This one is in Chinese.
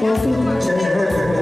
我不